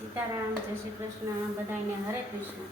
સીતારામ, જય શ્રી કૃષ્ણ બધાને હરે કૃષ્ણ.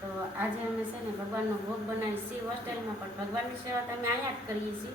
તો આજે અમે છે ને ભગવાનનો ભોગ બનાવી છીએ હોસ્ટેલમાં પણ ભગવાનની સેવા તો અમે અહીંયા જ કરીએ છીએ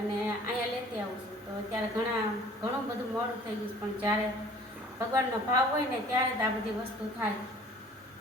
અને અહીંયા લેતી આવું છું. તો અત્યારે ઘણા, ઘણું બધું મોડું થઈ ગયું પણ જ્યારે ભગવાનનો ભાવ હોય ને ત્યારે જ આ બધી વસ્તુ થાય.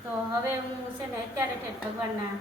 તો હવે હું છે ને અત્યારે ઠેઠ ભગવાનના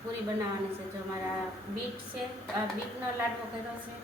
પૂરી બનાવવાની છે. જો મારા બીટ છે બીટનો લાડવો કર્યો છે,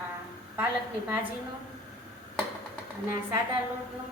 આ પાલકની ભાજીનો. અને આ સાદા લોટનો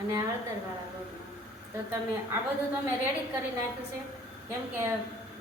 અને આ હળદરવાળા લોટનો. તો તમે, આ બધું તમે રેડી કરી નાખ્યું છે. કેમ કે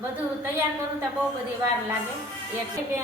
બધું તૈયાર કરું તો બહુ બધી વાર લાગે. એટલે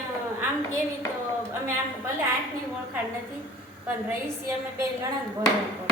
આમ કેવી તો અમે આમ ભલે આંખની ઓળખાણ નથી, પણ રહીશી અમે બે નણંદ ભોજન કરો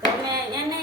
તો અમે એને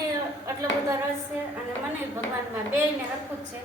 એટલો બધો રસ છે અને મને ભગવાનમાં બેયને રખવું જ છે.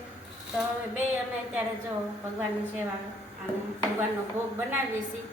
તો હવે બે અમે અત્યારે જો ભગવાનની સેવા અને ભગવાનનો ભોગ બનાવીએ છીએ.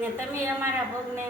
ને તમે અમારા ભોગને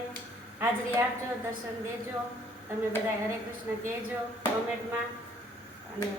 હાજરી આપજો, દર્શન દેજો, તમે બધા હરે કૃષ્ણ કહેજો કોમેન્ટમાં. અને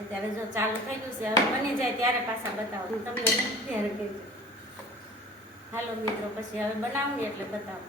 અત્યારે જો ચાલુ થઈ ગયું છે, હવે બની જાય ત્યારે પાછા બતાવો. હું તમને ત્યારે કહેજો. હાલો મિત્રો, પછી હવે બનાવું ને એટલે બતાવો.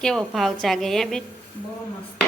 કેવો ભાવ જાગે એ બેન? બહુ મસ્ત.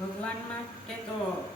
ભગવાનમાં કે તો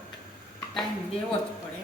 ટાઈમ દેવો જ પડે.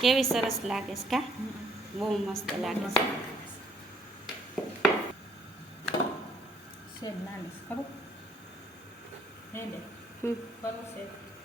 કેવી સરસ લાગે છે કા? બહુ મસ્ત લાગે છે.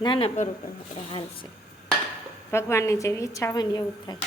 ને. ના બરોબર આપણે હાલ છે. ભગવાનની જેવી ઈચ્છા હોય ને એવું જ થાય.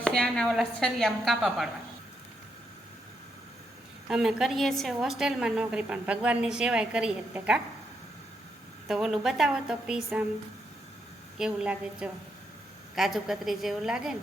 પછી આના ઓલા છરિયામાં કાપા પાડવા. અમે કરીએ છીએ હોસ્ટેલમાં નોકરી, પણ ભગવાનની સેવાય કરીએ તે કા? તો ઓલું બતાવો તો પીસ આમ કેવું લાગે જો? કાજુ કતરી જેવું લાગે ને?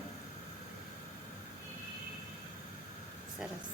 સરસ.